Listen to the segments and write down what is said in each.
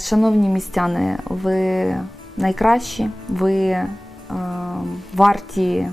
Шановні містяни, ви найкращі, ви е, варті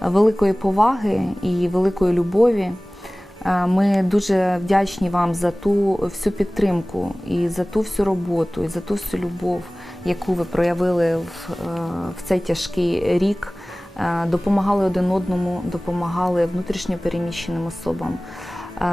великої поваги і великої любові. Е, Ми дуже вдячні вам за ту всю підтримку і за ту всю роботу, і за ту всю любов, яку ви проявили в, е, в цей тяжкий рік. Допомагали один одному, допомагали внутрішньо переміщеним особам,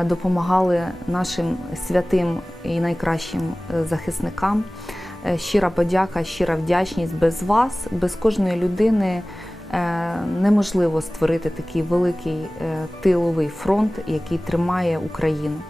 допомагали нашим святим і найкращим е, захисникам. Е, Щира подяка, щира вдячність. Без вас, без кожної людини е, неможливо створити такий великий е, тиловий фронт, який тримає Україну.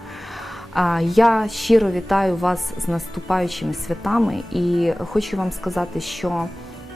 Я щиро вітаю вас з наступаючими святами і хочу вам сказати, що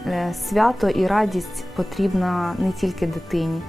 е, свято і радість потрібна не тільки дитині,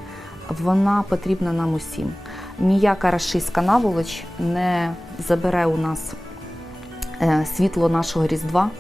вона потрібна нам усім. Ніяка рашистська наволоч не забере у нас е, світло нашого Різдва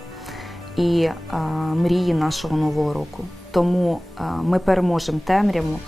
і е, мрії нашого Нового року. Тому е, ми переможемо темряву,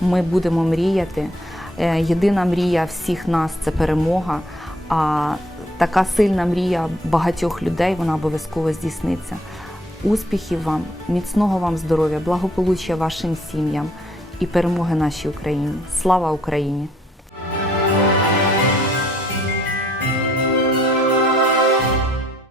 ми будемо мріяти. Єдина мрія всіх нас це перемога. А така сильна мрія багатьох людей вона обов'язково здійсниться. Успіхів вам, міцного вам здоров'я, благополуччя вашим сім'ям і перемоги нашій Україні. Слава Україні!